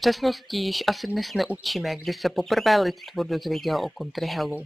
přesností již asi dnes neučíme, kdy se poprvé lidstvo dozvědělo o kontrihelu.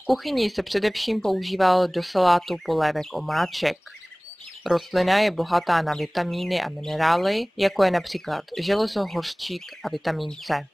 V kuchyni se především používal do salátu polévek omáček. Rostlina je bohatá na vitamíny a minerály, jako je například železo, hořčík a vitamin C.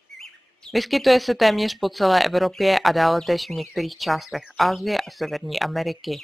Vyskytuje se téměř po celé Evropě a dále též v některých částech Asie a Severní Ameriky.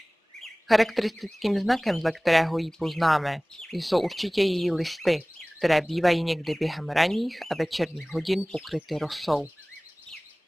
Charakteristickým znakem, dle kterého ji poznáme, jsou určitě její listy, které bývají někdy během ranních a večerních hodin pokryty rosou.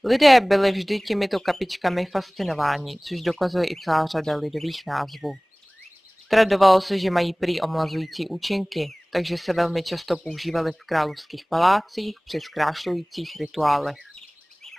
Lidé byli vždy těmito kapičkami fascinováni, což dokazuje i celá řada lidových názvů. Tradovalo se, že mají prý omlazující účinky, takže se velmi často používaly v královských palácích při zkrášlujících rituálech.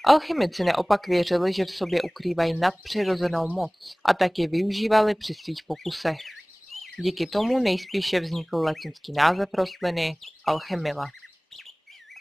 Alchymici neopak věřili, že v sobě ukrývají nadpřirozenou moc a tak je využívali při svých pokusech. Díky tomu nejspíše vznikl latinský název rostliny alchemila.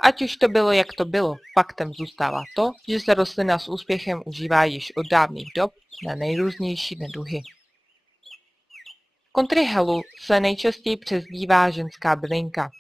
Ať už to bylo, jak to bylo, faktem zůstává to, že se rostlina s úspěchem užívá již od dávných dob na nejrůznější neduhy. Kontrihelu se nejčastěji přezdívá ženská bylinka.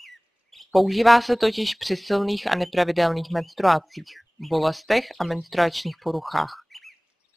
Používá se totiž při silných a nepravidelných menstruacích, bolestech a menstruačních poruchách.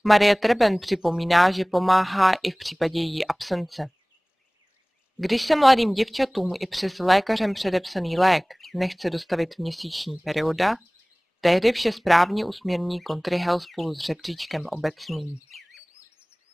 Marie Treben připomíná, že pomáhá i v případě její absence. Když se mladým děvčatům i přes lékařem předepsaný lék nechce dostavit měsíční perioda, tehdy vše správně usměrní kontrihel spolu s řepříčkem obecným.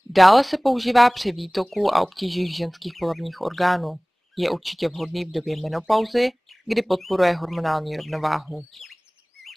Dále se používá při výtoku a obtížích ženských polovních orgánů. Je určitě vhodný v době menopauzy, kdy podporuje hormonální rovnováhu.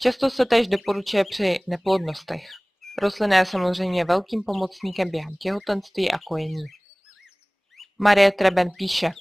Často se též doporučuje při neplodnostech. Rostlina je samozřejmě velkým pomocníkem během těhotenství a kojení. Marie Treben píše,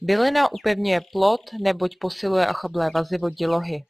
Bylina upevňuje plod, neboť posiluje ochablé vazivo dělohy.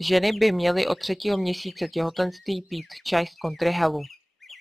Ženy by měly od třetího měsíce těhotenství pít čaj z kontrihelu.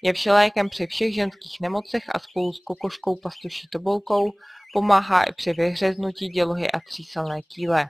Je všelékem při všech ženských nemocech a spolu s kokoškou pastuší tobolkou pomáhá i při vyhřeznutí dělohy a tříselné kýle.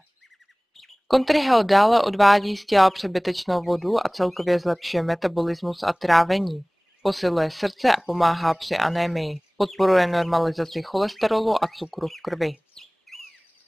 Kontrihel dále odvádí z těla přebytečnou vodu a celkově zlepšuje metabolismus a trávení. Posiluje srdce a pomáhá při anémii. Podporuje normalizaci cholesterolu a cukru v krvi.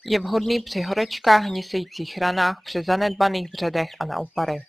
Je vhodný při horečkách, hnisejících ranách, při zanedbaných vředech a na úparech.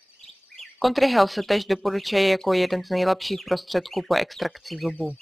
Kontrihel se též doporučuje jako jeden z nejlepších prostředků po extrakci zubů.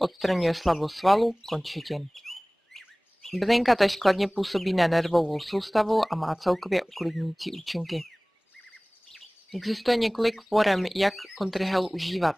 Odstraňuje slabost svalů, končetin. Bylinka též kladně působí na nervovou soustavu a má celkově uklidňující účinky. Existuje několik forem, jak kontrihel užívat.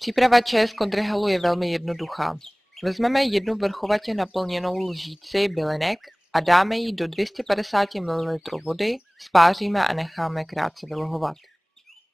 Příprava čaje z kontrihelu je velmi jednoduchá. Vezmeme jednu vrchovatě naplněnou lžíci bylinek a dáme ji do 250 ml vody, spáříme a necháme krátce vylohovat.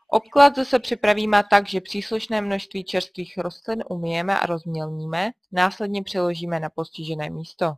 Obklad zase připravíme tak, že příslušné množství čerstvých rostlin umyjeme a rozmělníme, následně přeložíme na postižené místo.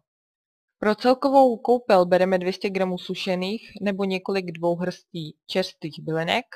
Pro celkovou koupel bereme 200 g sušených nebo několik dvouhrstí čerstvých bylinek,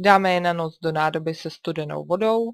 dáme je na noc do nádoby se studenou vodou,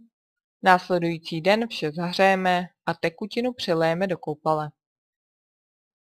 následující den vše zahřejeme a tekutinu přiléjeme do koupele.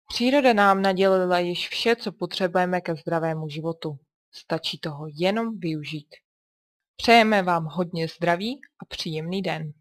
Příroda nám nadělila již vše, co potřebujeme ke zdravému životu. Stačí toho jenom využít. Přejeme vám hodně zdraví a příjemný den.